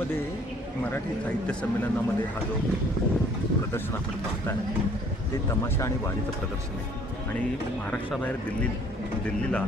मध्ये मराठी साहित्य संमेलनामध्ये हा जो प्रदर्शन आपण पाहताय ते तमाशा आणि वारीचं प्रदर्शन आहे. आणि महाराष्ट्राबाहेर दिल्ली दिल्लीला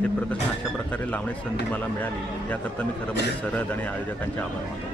हे प्रदर्शन अशा प्रकारे लावण्याची संधी मला मिळाली. याकरता मी खरं म्हणजे सरहद आणि आयोजकांचे आभार मानतो.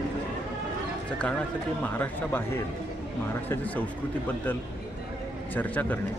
त्याचं कारण असं की महाराष्ट्राबाहेर महाराष्ट्राच्या संस्कृतीबद्दल चर्चा करणे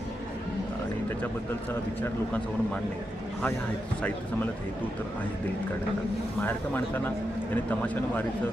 आणि त्याच्याबद्दलचा विचार लोकांसमोर मांडणे हा ह्या हे- साहित्य संमेलनाचा हेतू तर आहे दिलीत करण्याचा बाहेरच्या माणसांना त्याने तमाशानं वारीचं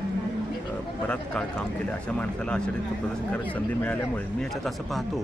बराच काळ काम केलं. अशा माणसाला अशा प्रदर्शन करायची संधी मिळाल्यामुळे मी याच्यात असं पाहतो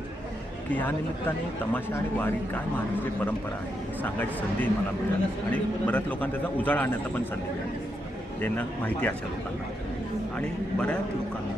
की या निमित्ताने तमाशा आणि वारी काय महाराष्ट्रीय परंपरा आहे ही सांगायची संधी मला मिळाली. आणि बऱ्याच लोकांना त्याचा उजाळ आणण्याचा पण संधी मिळाली. ज्यांना माहिती अशा लोकांना. आणि बऱ्याच लोकांना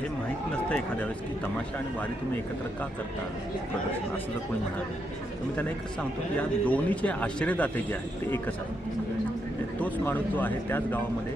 हे माहीत नसतं एखाद्या वेळेस की तमाशा आणि वारी तुम्ही एकत्र का करता? प्रदर्शन असं जर कोणी म्हणाले तर मी त्यांना एकच सांगतो की या दोन्हीचे आश्रयदाते जे आहेत ते एकच आहेत. तोच माणूस जो आहे त्याच गावामध्ये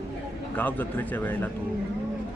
गाव जत्रेच्या वेळेला तो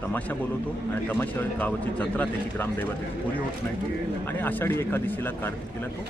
तमाशा बोलवतो आणि तमाशा गावाची जत्रा त्याची ग्रामदैवत पुरी होत नाही आणि आषाढी एकादशीला कार्तिकीला तो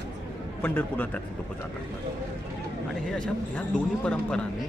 पंढरपूरला त्याचे लोक जात असतात आणि हे अशा ह्या दोन्ही परंपरांनी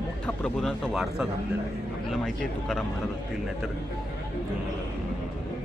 मोठा प्रबोधनाचा वारसा झालेला आहे. आपल्याला माहिती आहे तुकाराम महाराज असतील नाहीतर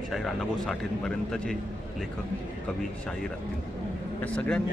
शाहीर अण्णाभाऊ साठेंपर्यंतचे लेखक कवी शाहीर असतील. या सगळ्यांनी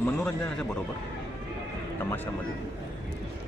मनोरंजनाच्या बरोबर तमाशामध्ये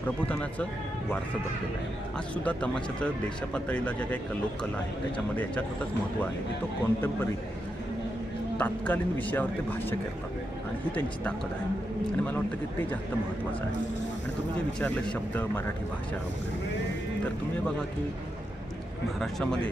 प्रबोधनाचं वारसा जपलेलं आहे. आजसुद्धा तमाशाचं देशपातळीला ज्या काही लोककला आहे त्याच्यामध्ये याच्याकरताच महत्त्व आहे की तो कॉन्टेम्पररी तात्कालीन विषयावरती भाष्य करतात आणि ही त्यांची ताकद आहे. आणि मला वाटतं की ते जास्त महत्त्वाचं आहे. आणि तुम्ही जे विचारलं शब्द मराठी भाषा वगैरे तर तुम्ही बघा की महाराष्ट्रामध्ये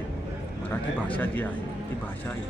मराठी भाषा जी आहे ती भाषा ही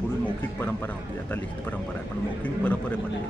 पूर्वी मौखिक परंपरा होती आता लिखित परंपरा आहे. पण मौखिक परंपरेमध्ये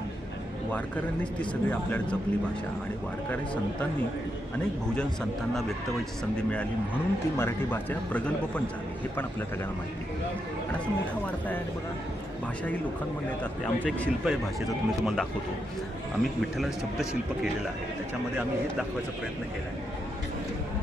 वारकऱ्यांनीच ती सगळी आपल्याला जपली भाषा आणि वारकरी संतांनी अनेक बहुजन संतांना व्यक्त व्हायची संधी मिळाली म्हणून ती मराठी भाषा प्रगल्भ पण झाली. हे पण आपल्या सगळ्यांना माहिती आहे. आणि असं मोठा वार्ता आहे आणि बघा भाषा ही लोकांमध्ये येत असते. आमचं एक शिल्प आहे भाषेचं तुम्ही तुम्हाला दाखवतो. आम्ही विठ्ठलाचं शब्दशिल्प केलेलं आहे. त्याच्यामध्ये आम्ही हेच दाखवायचा प्रयत्न केला आहे.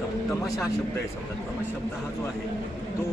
तमाशा हा शब्द आहे समजा. तमाशा शब्द हा जो आहे तो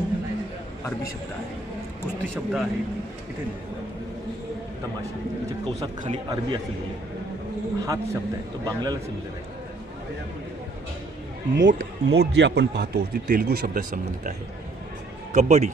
अरबी शब्द आहे. कुस्ती शब्द आहे. इथे तमाशा. म्हणजे कौसात खाली अरबी असलेली हाच शब्द आहे. तो बांगल्याला सिमिलर आहे. मोठ मोठ जी आपण पाहतो ती तेलुगू शब्दाशी संबंधित आहे. कबड्डी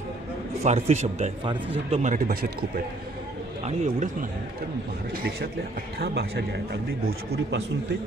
फारसी शब्द आहे. फारसी शब्द मराठी भाषेत खूप आहेत. आणि एवढंच नाही तर महाराष्ट्र देशातल्या अठरा भाषा ज्या आहेत अगदी भोजपुरीपासून ते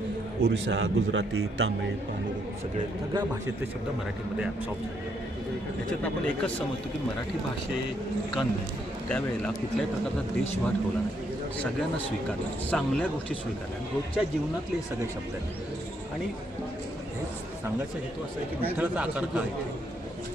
ओरिसा गुजराती तामिळ पानूर सगळे सगळ्या भाषेतले शब्द मराठीमध्ये ॲबसॉर्ब झाले याच्यात आपण एकच समजतो की मराठी भाषिकांनी त्यावेळेला कुठल्याही प्रकारचा देशवाद ठेवला नाही. सगळ्यांना स्वीकारला चांगल्या गोष्टी स्वीकारल्या आणि रोजच्या जीवनातले हे सगळे शब्द आहेत. आणि हे सांगायचा हेतू असा आहे की विठ्ठलाचा आकार का आहे?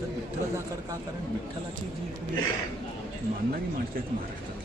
तर विठ्ठलाचा आकार का? कारण विठ्ठलाची जी मानणारी माणसं आहेत महाराष्ट्रात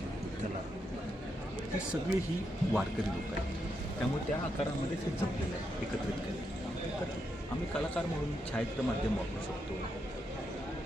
ही सगळी ही वारकरी लोक आहेत. त्यामुळे त्या आकारामध्ये ते जपलेलं आहे एकत्रित केलं तर आम्ही कलाकार म्हणून छायाचित्र माध्यम वापरू शकतो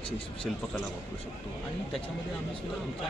शि- शिल्पकला वापरू शकतो आणि त्याच्यामध्ये आम्ही सुद्धा आमच्या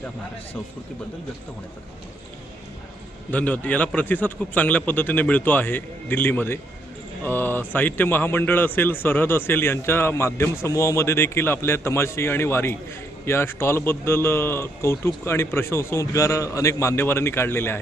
त्या महाराष्ट्र संस्कृतीबद्दल व्यक्त होण्याचा काम धन्यवाद. याला प्रतिसाद खूप चांगल्या पद्धतीने मिळतो आहे दिल्लीमध्ये. साहित्य महामंडळ असेल सरहद असेल यांच्या माध्यम समूहामध्ये देखील आपल्या तमाशी आणि वारी या स्टॉलबद्दल कौतुक आणि प्रशंसोद्गार अनेक मान्यवरांनी काढलेले आहेत.